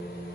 Boom,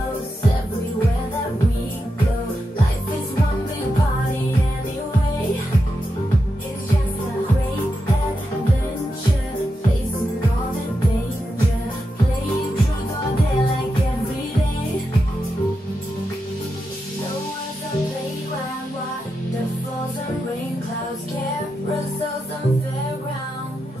fairgrounds.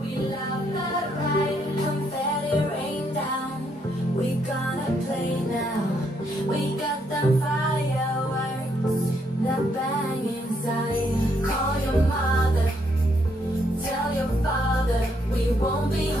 We love the ride, confetti down. We gonna play now. We got the fireworks that bang inside. Call your mother, tell your father we won't be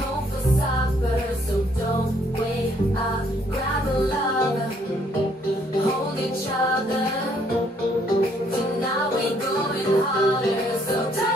so turn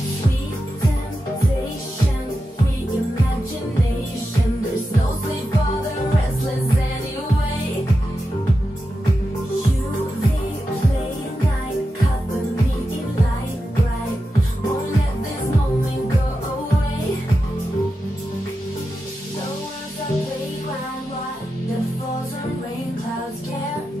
Waterfalls and rain clouds and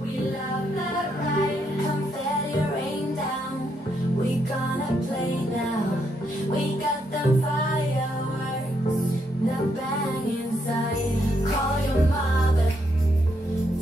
We love that ride Confetti rain down. We gonna play now. We got the fireworks The bang inside. Call your mother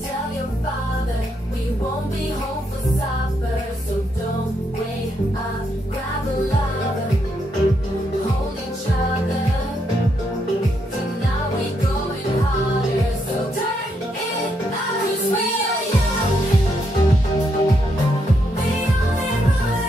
Tell your father We won't be home for supper. So don't wait up Grab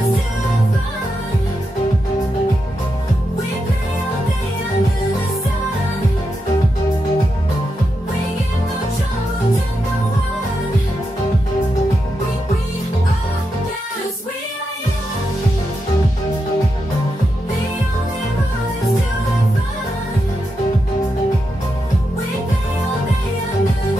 Yeah.